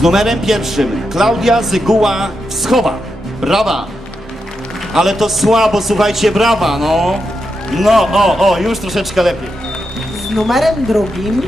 Z numerem pierwszym Klaudia Zyguła Wschowa. Brawa! Ale to słabo, słuchajcie, brawa, no. No, o, o, już troszeczkę lepiej. Z numerem drugim.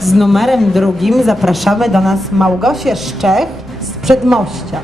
Z numerem drugim zapraszamy do nas Małgosię Szczech z Przedmościa.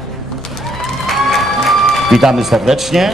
Witamy serdecznie.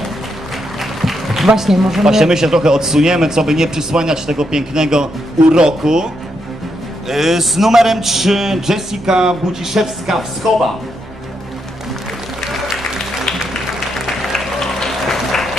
Właśnie możemy. Właśnie my się trochę odsuniemy, co by nie przysłaniać tego pięknego uroku. Yy, Z numerem 3 Jessica Budziszewska Wschowa.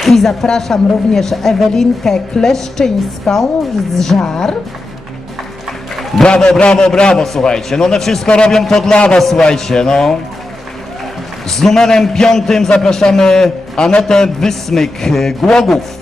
I zapraszam również Ewelinkę Kleszczyńską z Żar. Brawo, brawo, brawo, słuchajcie. No one wszystko robią to dla was, słuchajcie, no. Z numerem piątym zapraszamy Anetę Wysmyk, y, Głogów.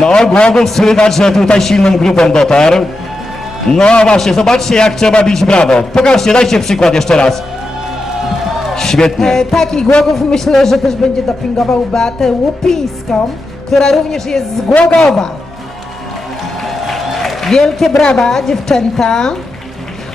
No, Głogów słychać, że tutaj silną grupą dotarł. No właśnie, zobaczcie jak trzeba bić brawo. Pokażcie, dajcie przykład jeszcze raz. Świetnie. E, tak, i Głogów myślę, że też będzie dopingował Beatę Łupińską, która również jest z Głogowa. Wielkie brawa, dziewczęta.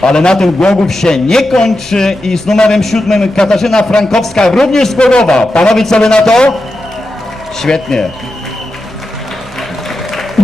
Ale na tym Głogów się nie kończy i z numerem siódmym Katarzyna Frankowska również z Głogowa. Panowie, co wy na to? Świetnie.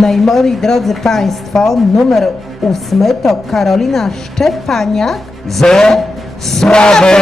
No i moi drodzy Państwo, numer ósmy to Karolina Szczepaniak. Ze Sławy.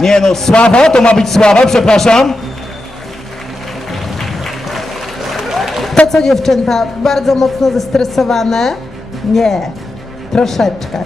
Nie no, Sława, to ma być Sława, przepraszam. To co dziewczęta, bardzo mocno zestresowane? Nie, troszeczkę.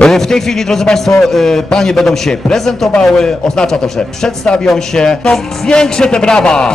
Y, W tej chwili, drodzy Państwo, y, panie będą się prezentowały, oznacza to, że przedstawią się. No, większe te brawa!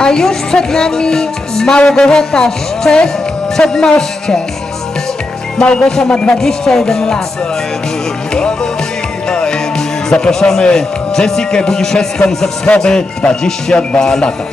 A już przed nami Małgorzata Szczech, Przedmoście. Małgosia ma 21 lat. Zapraszamy Jessikę Budziszewską ze Wschody, 22 lata.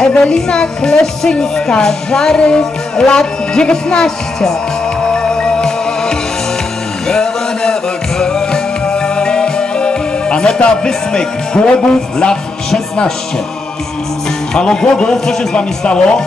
Ewelina Kleszczyńska, Żary, lat 19. Aneta Wysmyk, Głogów, lat 16. Halo Głogów, co się z Wami stało?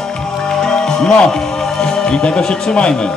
No, i tego się trzymajmy.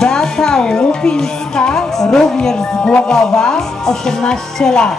Beata Łupińska, również z Głogowa, 18 lat.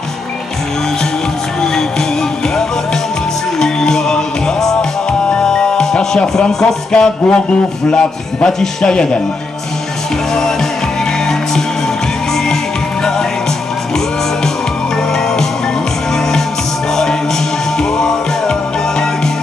Kasia Frankowska, Głogów, lat 21.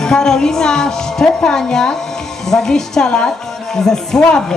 Karolina Szczepaniak, 20 lat, ze Sławy.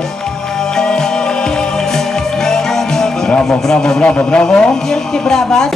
Brawo, brawo, brawo, brawo. Wielkie brawa.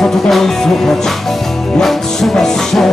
Co tutaj słychać Jak trzymasz się.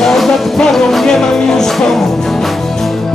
Ja za parą nie mam już domu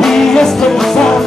I jestem sam.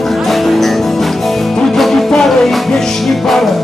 Tylko gitarę i pieśni parę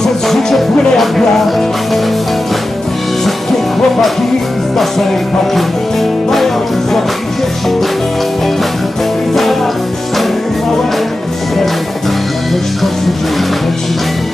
Przez życie płynę jak gra Wszystkie chłopaki z naszej paki Mają żony i dzieci Pamiętasz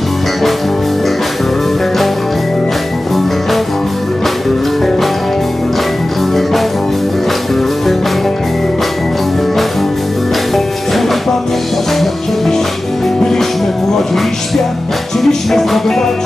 chcieliśmy zdobywać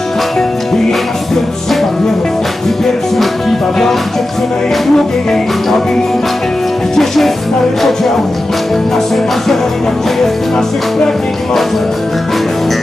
I nasz pierwszy papieros i pierwszy piwa miał dziewczynę i długie jej nogi. Gdzie się stały podziały, nasze marzenia, gdzie jest naszych pragnień morze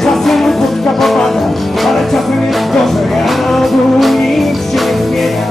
Czasem wódka pomaga, ale czasem jest gorzej, a na ogół nic się nie zmienia.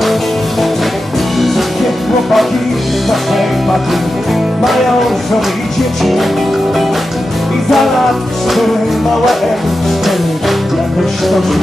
Wszystkie chłopaki naszej maty mają żony i dzieci. I za lat cztery małe drodzy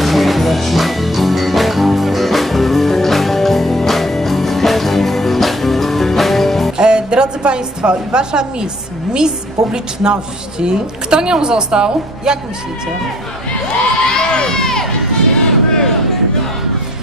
Drodzy Państwo, i Wasza Miss, Miss Publiczności, Kto nią został? jak myślicie?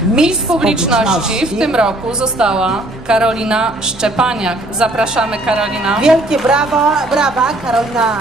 Miss publiczności w tym roku została Karolina Szczepaniak. Zapraszamy Karolina. Wielkie brawo, brawa, Karolina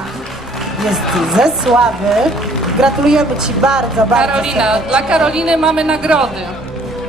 jest ze Sławy. Gratulujemy Ci bardzo, bardzo Karolina, serdecznie. dla Karoliny mamy nagrody.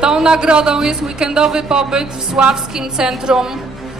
Tą nagrodą jest weekendowy pobyt w Sławskim Centrum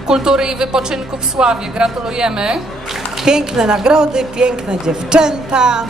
Kultury i Wypoczynku w Sławie. Gratulujemy. Piękne nagrody, piękne dziewczęta,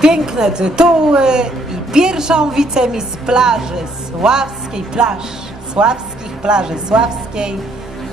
piękne tytuły i pierwszą wicemis plaży Sławskiej, plaż, Sławskich plaży Sławskiej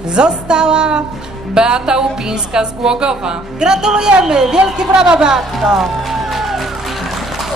została... Beata Łupińska z Głogowa. Gratulujemy! Wielkie brawa, Beatko!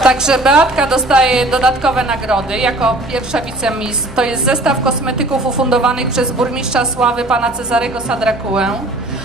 Także Beatka dostaje dodatkowe nagrody jako pierwsza wicemis. To jest zestaw kosmetyków ufundowanych przez burmistrza Sławy pana Cezarego Sadrakułę,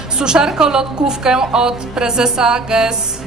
suszarko lotkówkę od prezesa GES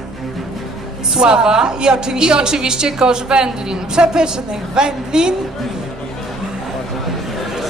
Sława Sława. I oczywiście- i oczywiście kosz wędlin. Przepysznych wędlin.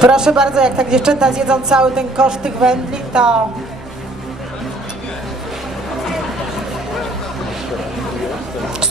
Proszę bardzo, jak tak dziewczęta zjedzą cały ten kosz tych wędlin, to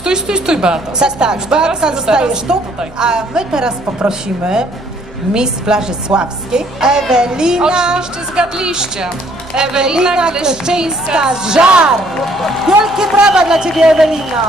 Stój, stój, stój Beata. tak, tak, Beatka teraz, zostaje teraz sztuk, tutaj. a my teraz poprosimy Miss Plaży Sławskiej, Ewelina, Oczywiście zgadliście. Ewelina Ewelina Kleszczyńska Kleszczyńska, z żar! Wielkie brawa dla Ciebie, Ewelino!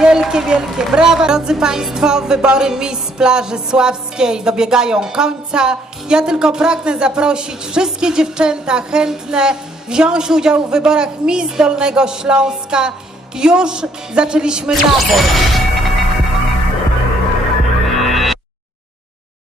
Wielkie, wielkie brawa! Drodzy Państwo, wybory Miss Plaży Sławskiej dobiegają końca. Ja tylko pragnę zaprosić wszystkie dziewczęta chętne wziąć udział w wyborach Miss Dolnego Śląska. Już zaczęliśmy nabór.